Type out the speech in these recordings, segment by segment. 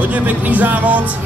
hodně pěkný závod.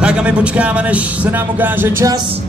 Tak a my počkáme, než se nám ukáže čas.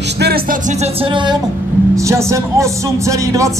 437 s časem 8,20.